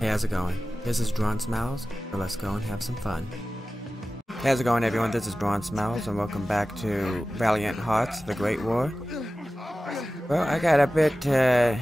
Hey, how's it going? This is Drawn Smiles, so let's go and have some fun. Hey, how's it going everyone? This is Drawn Smiles, and welcome back to Valiant Hearts, The Great War. Well, I got a bit uh,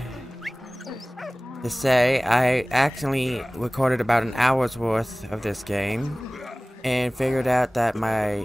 to say. I actually recorded about an hour's worth of this game, and figured out that my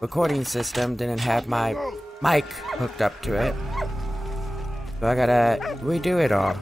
recording system didn't have my mic hooked up to it. So I gotta redo it all.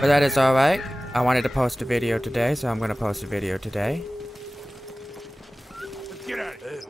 But that is alright. I wanted to post a video today, so I'm gonna post a video today. Get out of here.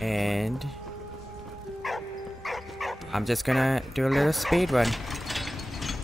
And I'm just gonna do a little speed run,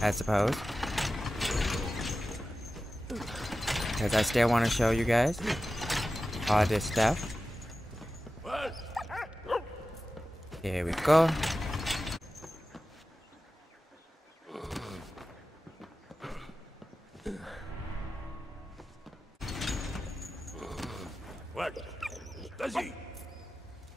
I suppose. Because I still want to show you guys all this stuff. Here we go.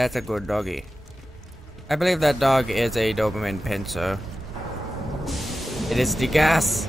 That's a good doggy. I believe that dog is a Doberman Pinscher. It is the gas.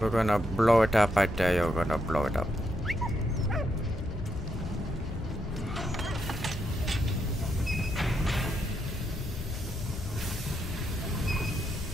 We're gonna blow it up, I tell you, we're gonna blow it up.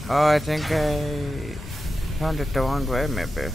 Oh, I think I found it the wrong way, maybe.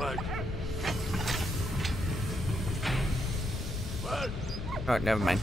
What? What? Oh, never mind.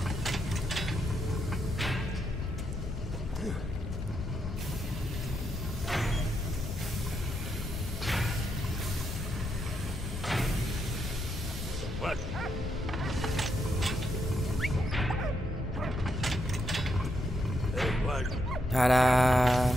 Ta-da!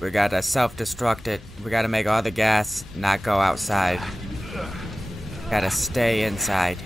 We gotta self-destruct it. We gotta make all the gas not go outside. Gotta stay inside.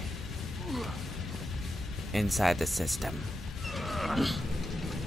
Inside the system.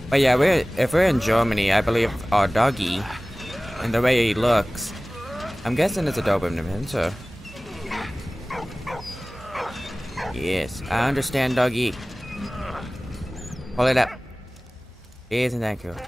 But yeah, we're if we're in Germany, I believe our doggy, and the way he looks, I'm guessing it's a Doberman Pinscher. Yes, I understand, doggy. Pull it up. Isn't that cool?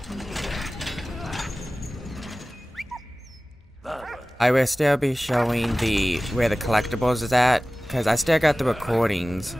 I will still be showing the where the collectibles is at, cause I still got the recordings.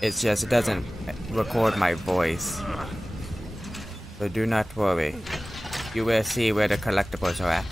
It's just it doesn't record my voice. So do not worry. You will see where the collectibles are at.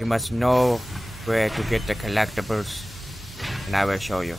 You must know where to get the collectibles, and I will show you.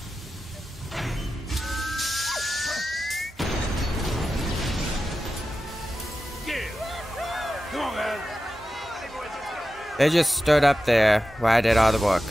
They just stood up there while I did all the work.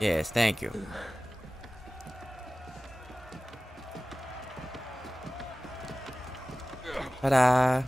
Yes, thank you. Ta-da!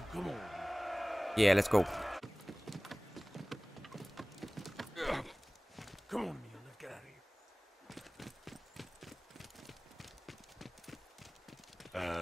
Yeah, let's go. Come on, Emil. Let's get out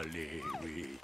of here. Allez, oui.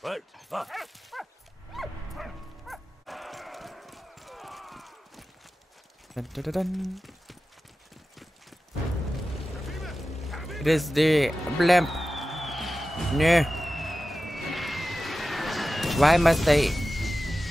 What? Fuck. Dun, dun, dun, dun. It is the blimp. No. Why must they?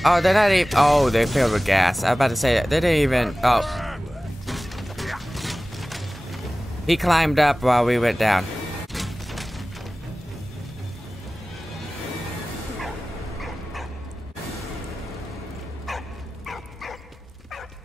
Oh, they're not even. Oh, they filled with gas. I'm about to say that. they didn't even. Oh. He climbed up while we went down.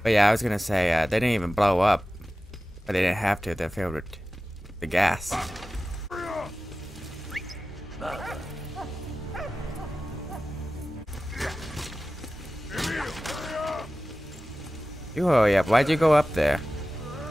But yeah, I was gonna say uh, they didn't even blow up, but they didn't have to. They're filled with the gas. You hurry up. Why'd you go up there?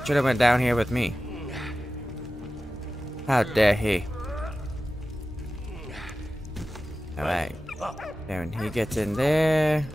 Should have went down here with me. How dare he? Alright. Then he gets in there.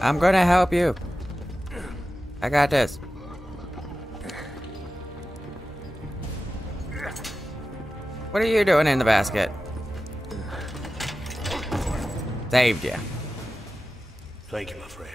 I'm gonna help you. I got this. What are you doing in the basket? Saved you. thank you, my friend.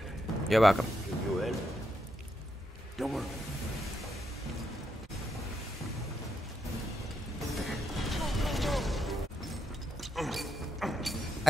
You're welcome.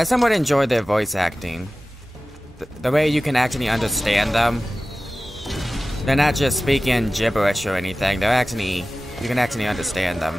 I somewhat enjoy their voice acting. The, the way you can actually understand them. They're not just speaking gibberish or anything. They're actually, you can actually understand them.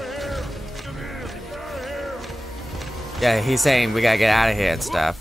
Yeah, he's saying we gotta get out of here and stuff.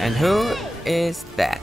And who is that?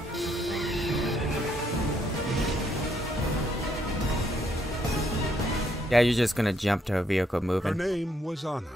Yeah, you're just gonna jump to a vehicle moving. Her name was Anna,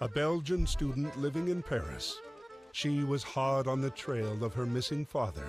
a Belgian student living in Paris. She was hard on the trail of her missing father.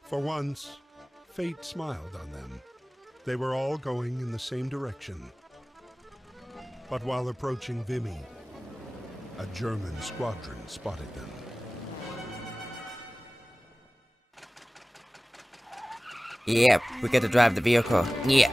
For once, fate smiled on them. They were all going in the same direction. But while approaching Vimy, a German squadron spotted them. Yeah, we get to drive the vehicle. Yeah,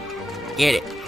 get it.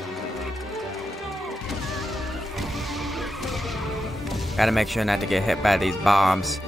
Gotta make sure not to get hit by these bombs.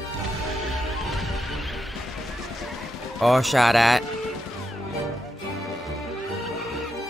Or shot at.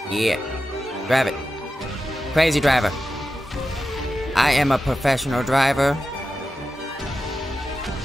Yeah. Drive it. Crazy driver. I am a professional driver.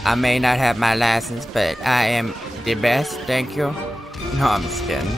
I may not have my license, but I am the best, thank you. No, I'm just kidding.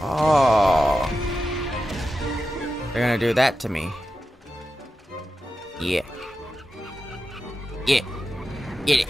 Oh. They're gonna do that to me. Yeah. Yeah. Get it.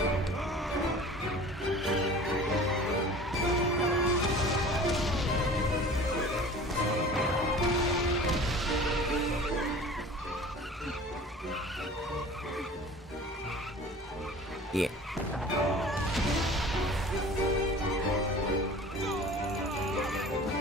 Yeah.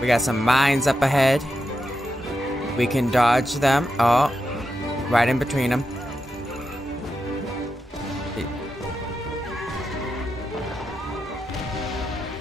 We got some mines up ahead. We can dodge them. Oh, right in between them.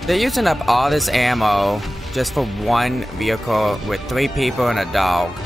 They're using up all this ammo just for one vehicle with three people and a dog.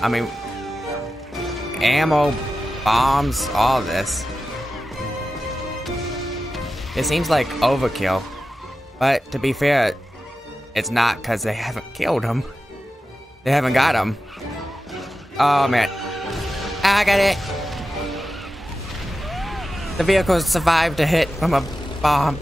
I mean, ammo, bombs, all this. It seems like overkill. But to be fair, it's not because they haven't killed him. They haven't got him. Oh man. I got it. The vehicle survived a hit from a bomb.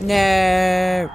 No.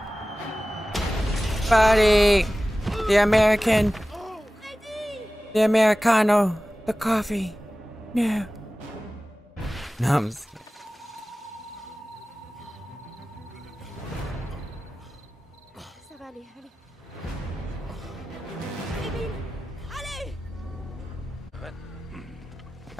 Buddy. The American. The Americano. The coffee. No. No, I'm.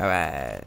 Alright.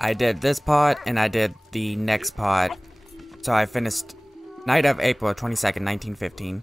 I did this part and I did the next part. So I finished Night of April 22nd, 1915.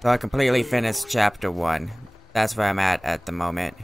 So I completely finished chapter 1. That's where I'm at at the moment.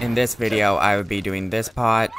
In this video, I would be doing this part,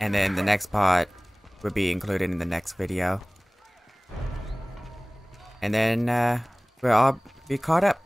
and then the next part would be included in the next video. And then, uh, we'll all be caught up.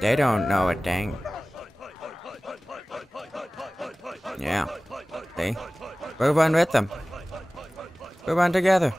They don't know a thing. Yeah. We'll run with them. We'll run together.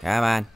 Come on.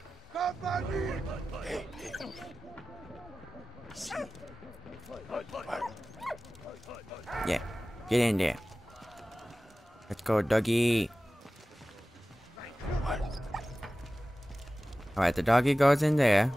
Yeah. Get in there. Let's go, doggy. Alright, the doggy goes in there.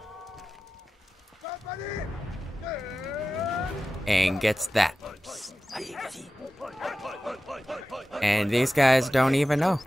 And gets that. And these guys don't even know.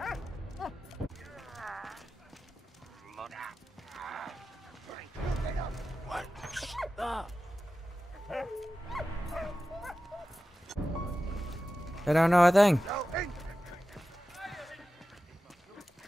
They don't know a thing.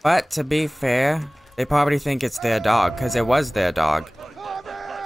But to be fair, they probably think it's their dog, because it was their dog.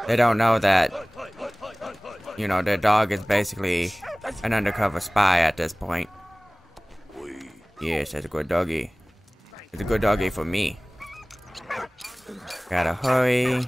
They don't know that, you know, their dog is basically an undercover spy at this point. Yes, that's a good doggy. It's a good doggy for me. Gotta hurry.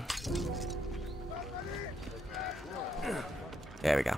There we go.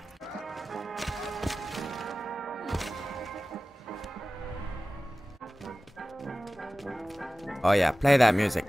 Oh yeah, play that music.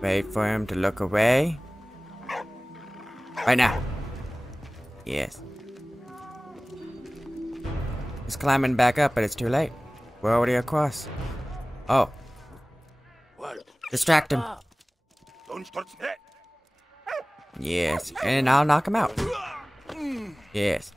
Wait for him to look away. Right now. Yes. He's climbing back up, but it's too late. We're already across. Oh, distract him. Yes, and I'll knock him out. Yes.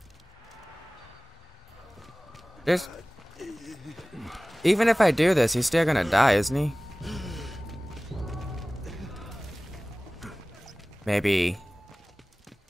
There's... Even if I do this, he's still gonna die, isn't he? Maybe...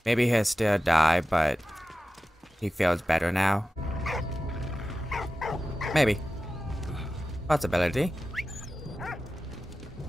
Maybe he'll still die, but... He feels better now. Maybe. Possibility.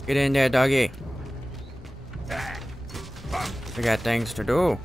Get in there, doggy. We got things to do.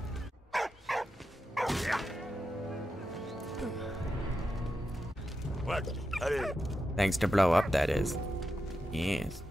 Things to blow up, that is. Yes.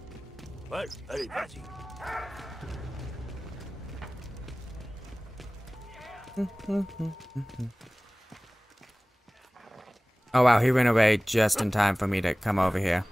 Oh wow, he ran away just in time for me to come over here.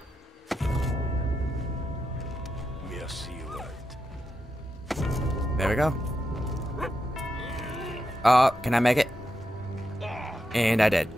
There we go. Oh, can I make it? And I did.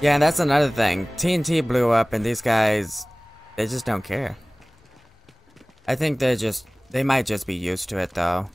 Yeah, and that's another thing. TNT blew up and these guys, they just don't care. I think they're just, they might just be used to it though.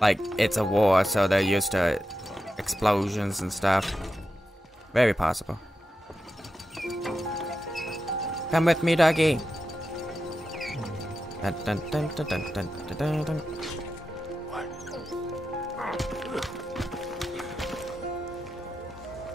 Like, it's a war, so they're used to explosions and stuff. Very possible. Come with me, doggy. Dun, dun, dun, dun, dun, dun, dun, dun. What?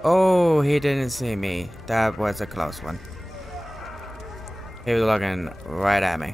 Oh, he didn't see me. That was a close one. He was looking right at me.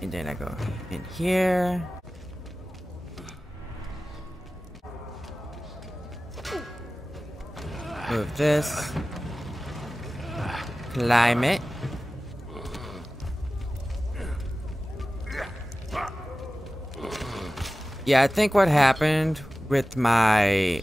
And then I go in here. Move this. Climb it. Yeah, I think what happened with my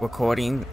recording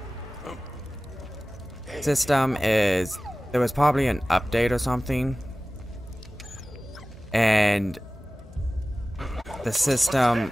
system is there was probably an update or something. And the system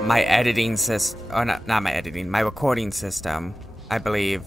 my editing system, or oh, not, not my editing, my recording system, I believe,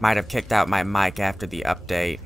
might have kicked out my mic after the update.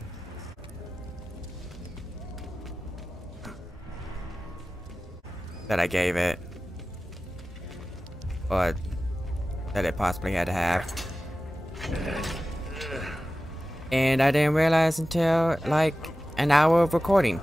That I gave it. Or that it possibly had to have. And I didn't realize until like an hour of recording.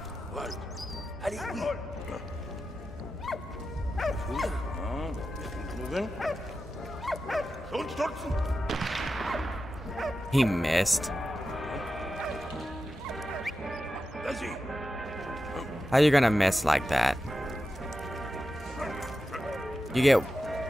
He missed. How you gonna miss like that? You get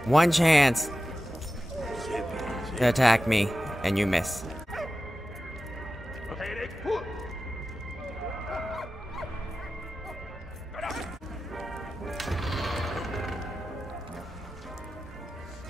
one chance to attack me, and you miss.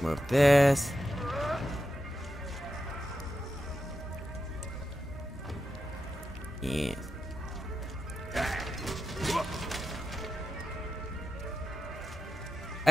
Move this. Yes.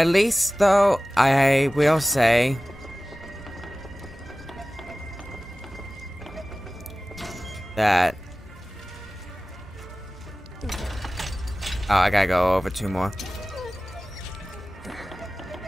At least, though, I will say that. Oh, I gotta go over two more.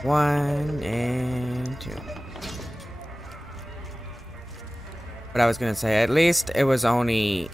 One and two. But I was gonna say, at least it was only...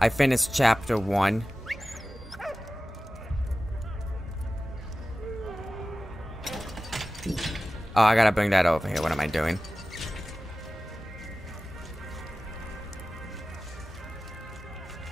I finished chapter 1. Oh, I gotta bring that over here. What am I doing?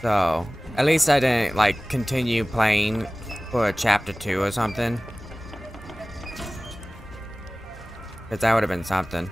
So, at least I didn't, like, continue playing for chapter 2 or something. Because that would have been something.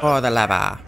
For the lava.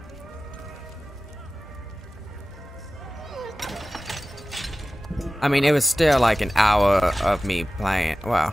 I mean, it was still like an hour of me playing. Well,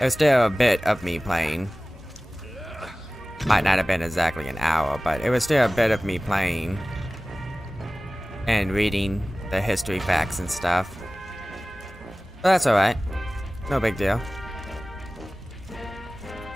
it was still a bit of me playing. Might not have been exactly an hour, but it was still a bit of me playing. And reading the history facts and stuff. But that's alright. No big deal.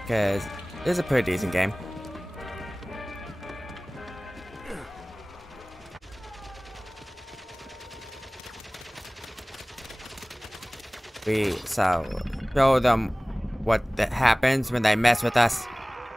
Because it's a pretty decent game. We so show them what that happens when they mess with us.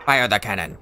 Fire the cannon.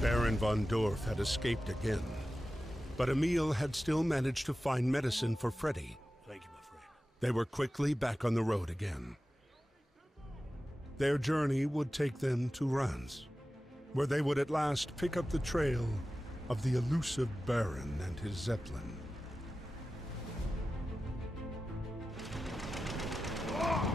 Baron von Dorf had escaped again. But Emil had still managed to find medicine for Freddie. Thank you, my friend. They were quickly back on the road again. Their journey would take them to Reims, where they would at last pick up the trail of the elusive Baron and his Zeppelin.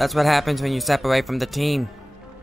That's what happens when you step away from the team.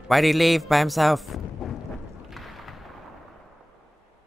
Why'd he leave by himself?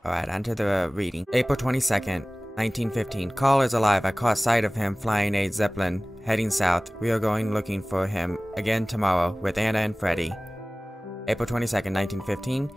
Alright, onto the reading. April 22nd, 1915. Karl is alive. I caught sight of him flying a Zeppelin, heading south. We are going looking for him again tomorrow with Anna and Freddie. April 22nd, 1915.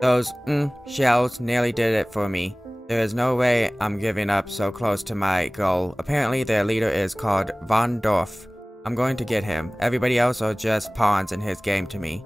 Those, mm, shells nearly did it for me. There is no way I'm giving up so close to my goal. Apparently their leader is called Von Dorf. I'm going to get him. Everybody else are just pawns in his game to me.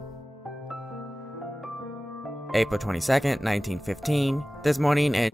April 22nd, 1915. This morning in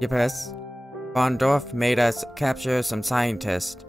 Ypres, Von Dorf made us capture some scientists.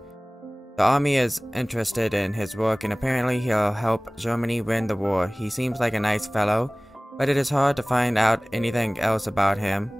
The army is interested in his work and apparently he'll help Germany win the war. He seems like a nice fellow, but it is hard to find out anything else about him.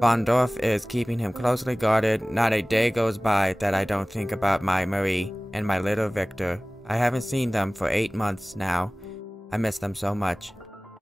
Von Dorf is keeping him closely guarded. Not a day goes by that I don't think about my Marie and my little Victor. I haven't seen them for eight months now. I miss them so much.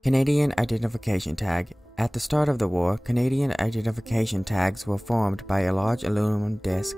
Canadian Identification Tag. At the start of the war, Canadian identification tags were formed by a large aluminum disc,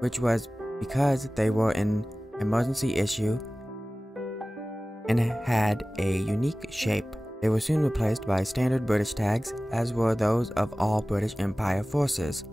which was because they were an emergency issue and had a unique shape. They were soon replaced by standard British tags, as were those of all British Empire forces.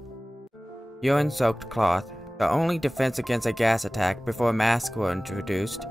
Urine soaked cloth. The only defense against a gas attack before masks were introduced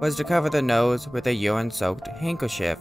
was to cover the nose with a urine soaked handkerchief.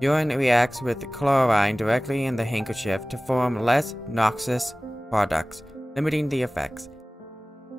Urine reacts with chlorine directly in the handkerchief to form less noxious products, limiting the effects.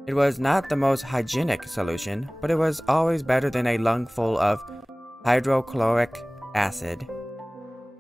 It was not the most hygienic solution, but it was always better than a lungful of hydrochloric acid.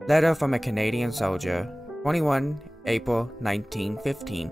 Letter from a Canadian soldier, 21 April 1915.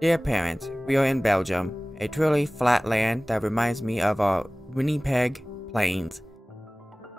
Dear parents, we are in Belgium, a truly flat land that reminds me of our Winnipeg plains.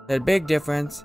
The big difference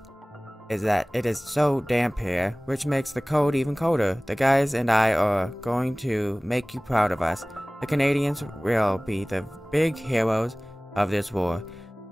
is that it is so damp here, which makes the cold even colder. The guys and I are going to make you proud of us. The Canadians will be the big heroes of this war.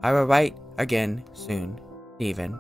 I will write again soon. Stephen.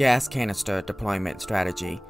Gas canister deployment strategy.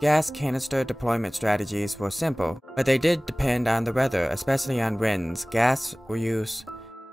Gas canister deployment strategies were simple, but they did depend on the weather, especially on winds. Gas use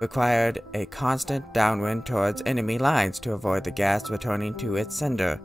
required a constant downwind towards enemy lines to avoid the gas returning to its sender.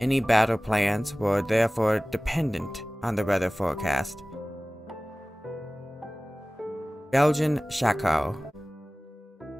Any battle plans were therefore dependent on the weather forecast. Belgian Shako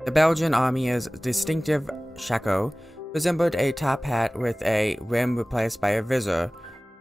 The Belgian Army's distinctive shako resembled a top hat with a rim replaced by a visor.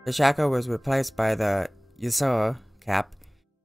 The shako was replaced by the Yser cap,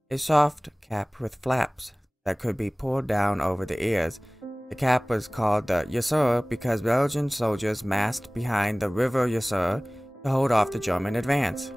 a soft cap with flaps that could be pulled down over the ears. The cap was called the Yser because Belgian soldiers massed behind the river Yser to hold off the German advance.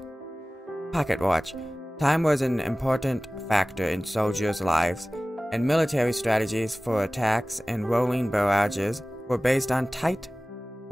Pocket watch. Time was an important factor in soldiers' lives, and military strategies for attacks and rolling barrages were based on tight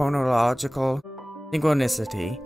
chronological synchronicity.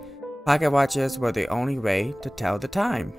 Pocket watches were the only way to tell the time.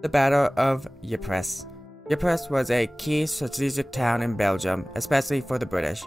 The Battle of Ypres. Ypres was a key strategic town in Belgium, especially for the British.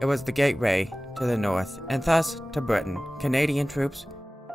It was the gateway to the north, and thus to Britain. Canadian troops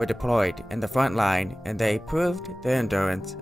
were deployed in the front line, and they proved their endurance.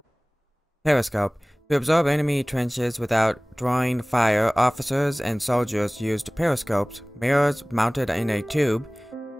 Periscope. To observe enemy trenches without drawing fire, officers and soldiers used periscopes, mirrors mounted in a tube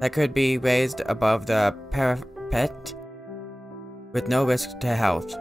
that could be raised above the parapet with no risk to health.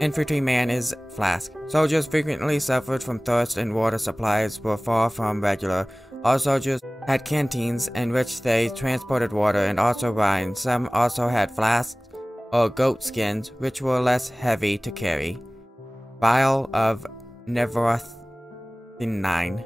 Infantryman is flask. Soldiers frequently suffered from thirst and water supplies were far from regular. All soldiers had canteens in which they transported water and also wine. Some also had flasks or goat skins which were less heavy to carry. Vial of Nevirothinine.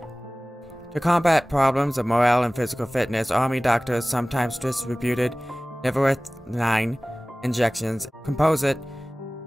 To combat problems of morale and physical fitness, army doctors sometimes distributed Nevirothinine injections, composite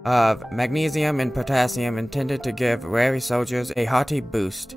of magnesium and potassium intended to give weary soldiers a hearty boost.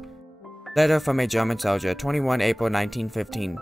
Letter from a German soldier, 21 April 1915.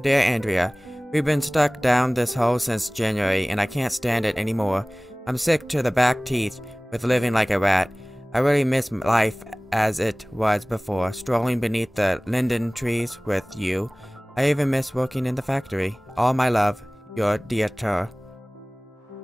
Dear Andrea, we've been stuck down this hole since January and I can't stand it anymore. I'm sick to the back teeth with living like a rat. I really miss life as it was before, strolling beneath the linden trees with you. I even miss working in the factory. All my love, your Dieter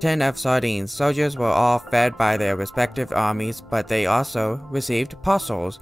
tin of sardines. Soldiers were all fed by their respective armies, but they also received parcels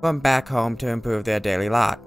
from back home to improve their daily lot.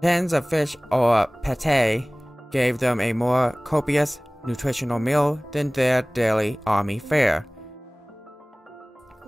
Tins of fish or pate gave them a more copious nutritional meal than their daily army fare.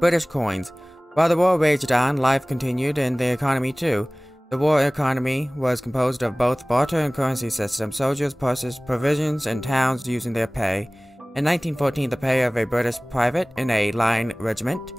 British coins. While the war raged on, life continued and the economy too. The war economy was composed of both barter and currency systems. Soldiers purchased provisions in towns using their pay, in 1914, the pay of a British private in a line regiment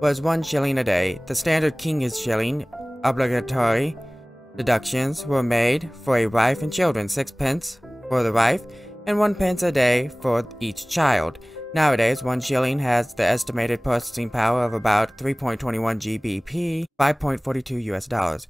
was one shilling a day. The standard King's shilling obligatory deductions were made for a wife and children, sixpence for the wife and one pence a day for each child. Nowadays, one shilling has the estimated purchasing power of about 3.21 GBP, 5.42 US dollars.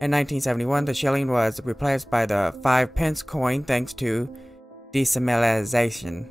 In 1971, the shilling was replaced by the 5 pence coin thanks to decimalization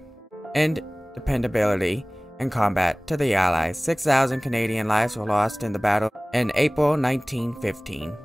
and dependability in combat to the Allies. 6,000 Canadian lives were lost in the battle in April 1915.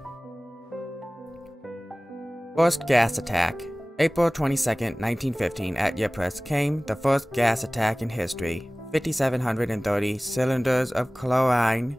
First gas attack. April 22, 1915, at Ypres came the first gas attack in history. 5,730 cylinders of chlorine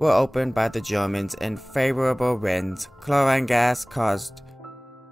were opened by the Germans in favorable winds. Chlorine gas caused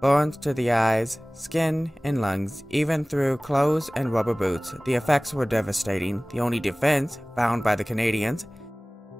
burns to the eyes, skin, and lungs, even through clothes and rubber boots. The effects were devastating. The only defense found by the Canadians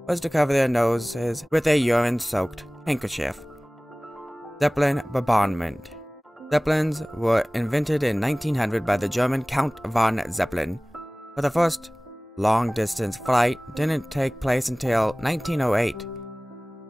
was to cover their noses with a urine soaked handkerchief. Zeppelin bombardment. Zeppelins were invented in 1900 by the German Count von Zeppelin, but the first long distance flight didn't take place until 1908.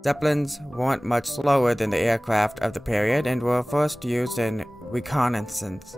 Zeppelins weren't much slower than the aircraft of the period and were first used in reconnaissance.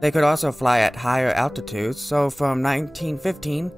They could also fly at higher altitudes, so from 1915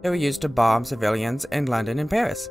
they were used to bomb civilians in London and Paris.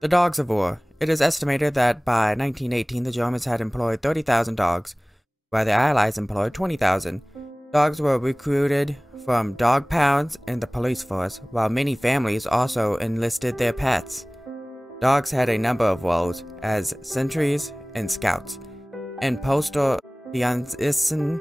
The Dogs of War. It is estimated that by 1918 the Germans had employed 30,000 dogs, while the Allies employed 20,000. Dogs were recruited from dog pounds in the police force, while many families also enlisted their pets. Dogs had a number of roles as sentries and scouts, and postal liaison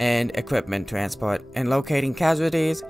and equipment transport, and locating casualties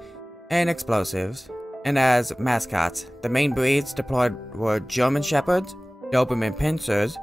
and explosives, and as mascots. The main breeds deployed were German Shepherds, Doberman Pinschers,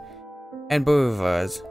and Bouviers.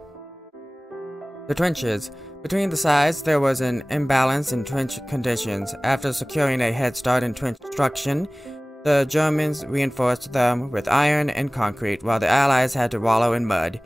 The trenches. Between the sides, there was an imbalance in trench conditions. After securing a head start in trench construction, the Germans reinforced them with iron and concrete, while the Allies had to wallow in mud.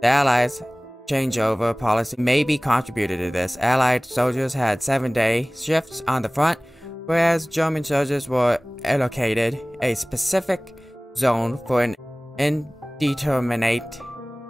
The Allies' changeover policy maybe contributed to this. Allied soldiers had seven-day shifts on the front, whereas German soldiers were allocated a specific zone for an indeterminate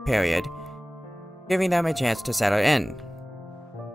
period, giving them a chance to settle in.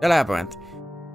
The Labyrinth.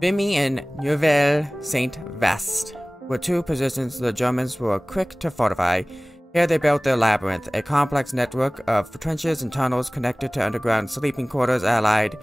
Vimy and Neuville Saint Vaast were two positions the Germans were quick to fortify. Here they built their labyrinth, a complex network of trenches and tunnels connected to underground sleeping quarters allied.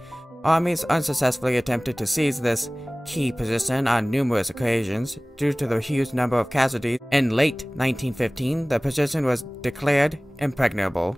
Armies unsuccessfully attempted to seize this key position on numerous occasions due to the huge number of casualties. In late 1915, the position was declared impregnable.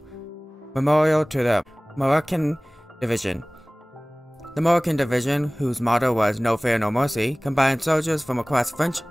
Memorial to the Moroccan Division. The Moroccan Division, whose motto was No Fear, No Mercy, combined soldiers from across French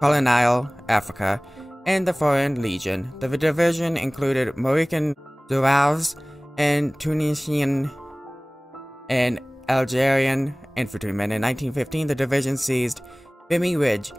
colonial Africa and the Foreign Legion. The division included Moroccan Zouaves and Tunisian and Algerian infantrymen. In 1915, the division seized Vimy Ridge,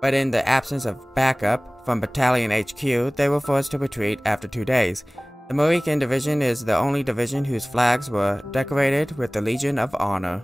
but in the absence of backup from Battalion HQ, they were forced to retreat after two days. The Moroccan Division is the only division whose flags were decorated with the Legion of Honor.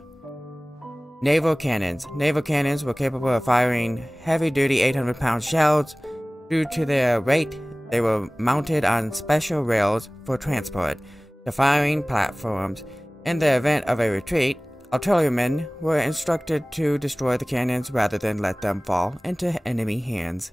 Naval cannons. Naval cannons were capable of firing heavy-duty 800-pound shells. Due to their weight, they were mounted on special rails for transport to firing platforms. In the event of a retreat, artillerymen were instructed to destroy the cannons rather than let them fall into enemy hands.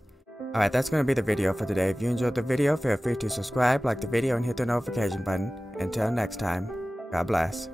Alright, that's going to be the video for today. If you enjoyed the video, feel free to subscribe, like the video, and hit the notification button. Until next time, God bless.